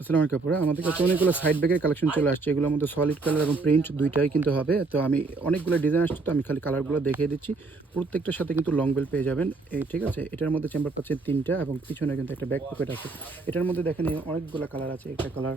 আসসালামু আপুরা। আমাদের কাছে অনেকগুলো সাইড ব্যাগের কালেকশন চলে আসছে। এগুলোর মধ্যে সলিড কালার এবং প্রিন্ট দুইটাই কিন্তু হবে। তো আমি অনেকগুলো ডিজাইন আসছে, তো আমি খালি কালারগুলো দেখিয়ে দিচ্ছি। প্রত্যেকটার সাথে কিন্তু লং বেল পেয়ে যাবেন। এই ঠিক আছে? এটার মধ্যে চেম্বার পাচ্ছেন তিনটা এবং পিছনে কিন্তু একটা ব্যাক পকেট আছে। এটার মধ্যে দেখেন অনেকগুলো কালার আছে। একটা কালার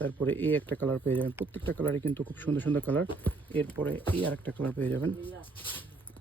তারপরে এই একটা কালার পেয়ে যাবেন। প্রত্যেকটা কালারই কিন্তু খুব সুন্দর সুন্দর কালার এরপরে এই আরেকটা কালার পেয়ে যাবেন।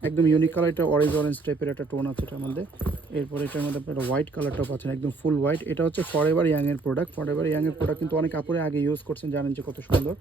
একদম ইউনিক কালার এটা অরেঞ্জ অরেঞ্জ টাইপের একটা টোন আছে এটার মধ্যে। এরপরে এটার মধ্যে আপনারা হোয়াইট কালারটাও পাচ্ছেন একদম ফুল হোয়াইট এটা হচ্ছে ফর এভার ইয়াংয়ের প্রোডাক্ট ফর এভার ইয়াংয়ের প্রোডাক্ট কিন্তু অনেক কাপড়ে আগে ইউজ করছেন, জানেন যে কত সুন্দর।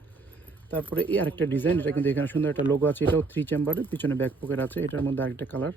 তারপরে এই আরেকটা ডিজাইন এটা কিন্তু এখানে সুন্দর একটা লোগো আছে, এটাও থ্রি চেম্বারের পিছনে ব্যাক পকেট আছে, এটার মধ্যে আরেকটা কালার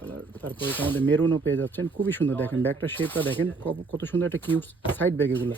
কালার তারপরে এটা মধ্যে মেরুনও পেয়ে যাচ্ছেন, খুবই সুন্দর দেখেন ব্যাগটা শেপটা দেখেন কত- সুন্দর একটা কিউট সাইড ব্যাগ এগুলো।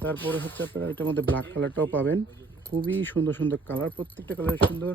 তারপরে হচ্ছে আপনারা এটার মধ্যে ব্ল্যাক কালারটাও পাবেন, খুবই সুন্দর সুন্দর কালার প্রত্যেকটা কালার সুন্দর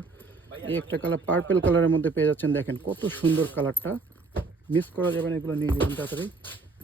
এই একটা কালার পার্পেল কালারের মধ্যে পেয়ে যাচ্ছেন, দেখেন কত সুন্দর কালারটা। মিস করা যাবে না, এগুলো নিয়ে নেবেন তাড়াতাড়ি।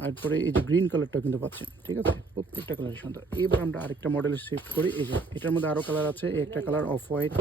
তারপরে এই যে গ্রিন কালারটাও কিন্তু পাচ্ছেন, ঠিক আছে? প্রত্যেকটা কালার সুন্দর। এবার আমরা আরেকটা মডেল শিফট করি, এই যে এটার মধ্যে আরও কালার আছে একটা কালার অফ হোয়াইট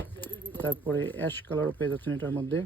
তারপরে অ্যাশ কালারও পেয়ে যাচ্ছেন এটার মধ্যে।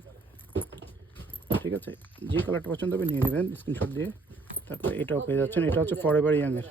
ঠিক আছে? যে কালারটা পছন্দ হবে নিয়ে নেবেন স্ক্রিনশট দিয়ে। তারপরে এটাও পেয়ে যাচ্ছেন। এটা হচ্ছে ফর এভার ইয়াংয়ের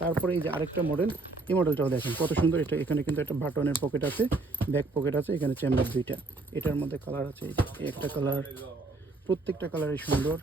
তারপরে এই যে আরেকটা মডেল এই মডেলটাও দেখেন, কত সুন্দর। এটা এখানে কিন্তু একটা বাটনের পকেট আছে ব্যাক পকেট আছে, এখানে চেম্বার দুইটা। এটার মধ্যে কালার আছে, এই একটা কালার প্রত্যেকটা কালারই সুন্দর।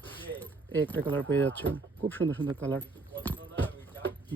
এই একটা কালার পেয়ে যাচ্ছেন। খুব সুন্দর সুন্দর কালার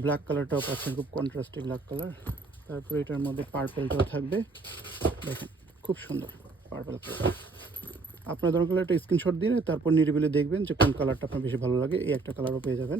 ব্ল্যাক কালারটাও পাচ্ছেন, খুব কন্ট্রাস্টে ব্ল্যাক কালার তারপরে এটার মধ্যে পার্পেলটাও থাকবে। দেখেন, খুব সুন্দর পার্পেল কালার আপনার দরকার হলে একটা স্ক্রিনশট দিন তারপর নিরিবিলি দেখবেন যে কোন কালারটা আপনার বেশি ভালো লাগে, এই একটা কালারও পেয়ে যাবেন।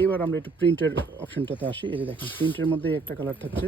এইবার আমরা একটু প্রিন্টের অপশনটাতে আসি, এই যে দেখেন প্রিন্টের মধ্যে একটা কালার থাকছে,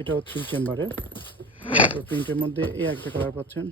এটাও থ্রি চেম্বারের তারপর প্রিন্টের মধ্যে এই একটা কালার পাচ্ছেন।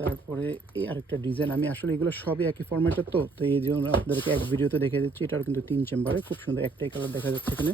তারপরে এই আরেকটা ডিজাইন আমি আসলে এগুলো সবই একই ফরম্যাটের তো তো এই জন্য আপনাদেরকে এক ভিডিওতে দেখে দিচ্ছি, এটাও কিন্তু তিন চেম্বারে খুব সুন্দর একটাই কালার দেখা যাচ্ছে এখানে।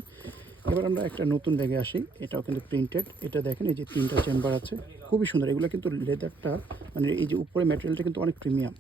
এবার আমরা একটা নতুন ব্যাগে আসি। এটাও কিন্তু প্রিন্টেড এটা দেখেন, এই যে তিনটা চেম্বার আছে। খুবই সুন্দর। এগুলো কিন্তু লেদারটা মানে এই যে উপরে ম্যাটেরিয়ালটা কিন্তু অনেক প্রিমিয়াম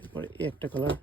এরপরে এই একটা কালার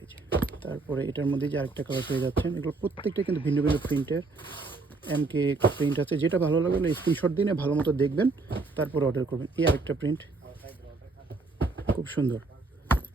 এই যে তারপরে এটার মধ্যে যে আরেকটা কালার পেয়ে যাচ্ছেন। এগুলো প্রত্যেকটা কিন্তু ভিন্ন ভিন্ন প্রিন্টের এম কে প্রিন্ট আছে। যেটা ভালো লাগলে স্ক্রিনশট দিনে ভালো মতো দেখবেন। তারপর অর্ডার করবেন। এই আরেকটা প্রিন্ট খুব সুন্দর।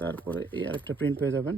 তারপরে এই আরেকটা প্রিন্ট পেয়ে যাবেন।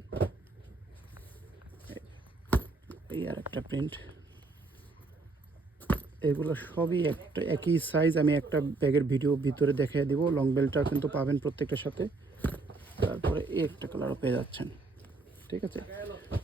এই আর একটা প্রিন্ট এগুলো সবই একটা, একই সাইজ আমি একটা ব্যাগের ভিডিও ভিতরে দেখিয়ে দিব। লং বেলটা কিন্তু পাবেন প্রত্যেকটার সাথে। তারপরে এই একটা কালারও পেয়ে যাচ্ছেন। ঠিক আছে?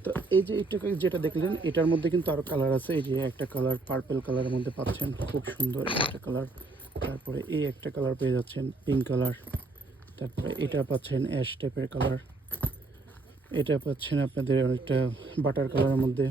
তো এই যে এটা যেটা দেখলেন, এটার মধ্যে কিন্তু আরও কালার আছে। এই যে একটা কালার পার্পেল কালারের মধ্যে পাচ্ছেন। খুব সুন্দর একটা কালার তারপরে এই একটা কালার পেয়ে যাচ্ছেন পিঙ্ক কালার তারপরে এটা পাচ্ছেন অ্যাশ টাইপের কালার এটা পাচ্ছেন আপনাদের অনেকটা বাটার কালারের মধ্যে।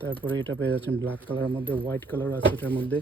তারপরে এটা পেয়ে যাচ্ছেন ব্ল্যাক কালারের মধ্যে হোয়াইট কালার আছে এটার মধ্যে।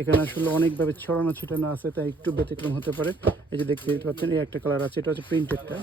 এখানে আসলে অনেকভাবে ছড়ানো ছিটানো আছে, তাই একটু ব্যতিক্রম হতে পারে। এই যে দেখতে পাচ্ছেন, এই একটা কালার আছে, এটা হচ্ছে প্রিন্টেডটা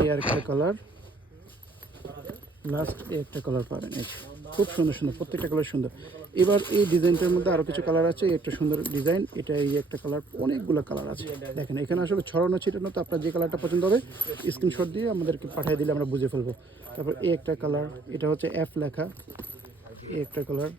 এই আর একটা কালার লাস্ট এই একটা কালার পাবেন, এই। খুব সুন্দর সুন্দর, প্রত্যেকটা কালার সুন্দর। এবার এই ডিজাইনটার মধ্যে আরও কিছু কালার আছে একটা সুন্দর ডিজাইন এটা এই একটা কালার অনেকগুলো কালার আছে। দেখেন, এখানে আসলে ছড়ানো ছিটানো তো আপনার যে কালারটা পছন্দ হবে স্ক্রিনশট দিয়ে আমাদেরকে পাঠিয়ে দিলে আমরা বুঝে ফেলব। তারপর এই একটা কালার এটা হচ্ছে অ্যাপ লেখা, এই একটা কালার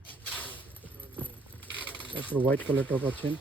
তারপর হোয়াইট কালার কালারটাও পাচ্ছেন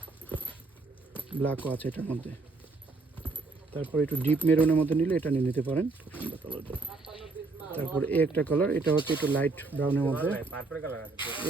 ব্ল্যাকও আছে এটার মধ্যে। তারপর একটু ডিপ মেরুনের মধ্যে নিলে এটা নিয়ে নিতে পারেন, খুব সুন্দর কালারটা তারপর এই একটা কালার এটা হচ্ছে একটু লাইট ব্রাউনের মধ্যে।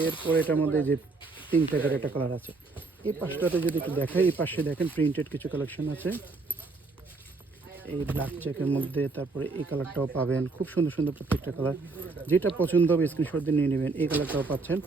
এরপর এটার মধ্যে যে পিঙ্ক টাইপের একটা কালার আছে। এই পাশটাতে যদি একটু দেখাই, এই পাশে দেখেন প্রিন্টেড কিছু কালেকশন আছে। এই ব্ল্যাক চেকের মধ্যে তারপরে এই কালারটাও পাবেন। খুব সুন্দর সুন্দর প্রত্যেকটা কালার যেটা পছন্দ হবে স্ক্রিনশট দিয়ে নিয়ে নেবেন, এই কালারটাও পাচ্ছেন।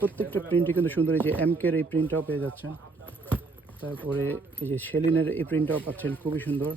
প্রত্যেকটা প্রিন্টই কিন্তু সুন্দর এই যে এমকের এই প্রিন্টটাও পেয়ে যাচ্ছেন। তারপরে এই যে সেলিনের এই প্রিন্টটাও পাচ্ছেন, খুবই সুন্দর।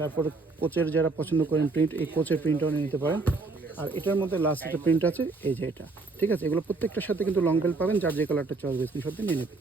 তারপরে কোচের যারা পছন্দ করেন প্রিন্ট এই কোচের প্রিন্টটাও নিয়ে নিতে পারেন। আর এটার মধ্যে লাস্ট একটা প্রিন্ট আছে, এই যে এটা। ঠিক আছে? এগুলো প্রত্যেকটার সাথে কিন্তু লং বেল পাবেন, যার যে কালারটা চয়েস স্ক্রিনশট দিয়ে নিয়ে নেবেন।